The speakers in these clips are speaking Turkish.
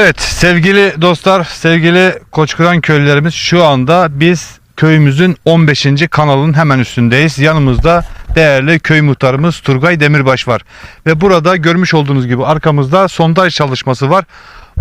Evet sevgili dostlar, sevgili Koçkıran köylülerimiz şu anda biz köyümüzün 15. kanalının hemen üstündeyiz. Yanımızda değerli köy muhtarımız Turgay Demirbaş var. Ve burada görmüş olduğunuz gibi arkamızda sondaj çalışması var.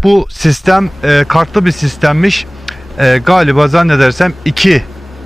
Bu sistem e, kartlı bir sistemmiş. E, galiba zannedersem iki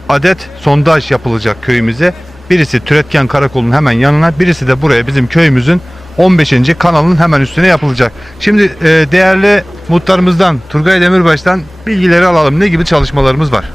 adet sondaj yapılacak köyümüze. Birisi Türetken Karakol'un hemen yanına, birisi de buraya bizim köyümüzün 15. kanalın hemen üstüne yapılacak. Şimdi e, değerli muhtarımızdan Turgay Demirbaş'tan bilgileri alalım. Ne gibi çalışmalarımız var?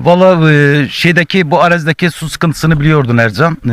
Valla e, şeydeki bu arazdaki su sıkıntısını biliyordun Ercan. E,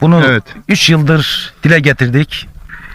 bunu Evet. 3 yıldır dile getirdik.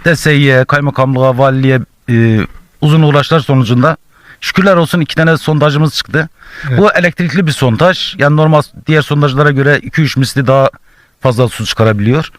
DSİ'ye, kaymakamlığa, valiliğe e, uzun uğraşlar sonucunda şükürler olsun iki tane sondajımız çıktı. Evet. Bu elektrikli bir sondaj. Yani normal diğer sondajlara göre 2-3 misli daha fazla su çıkarabiliyor.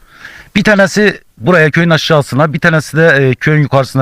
Bir tanesi buraya köyün aşağısına, bir tanesi de e, köyün yukarısına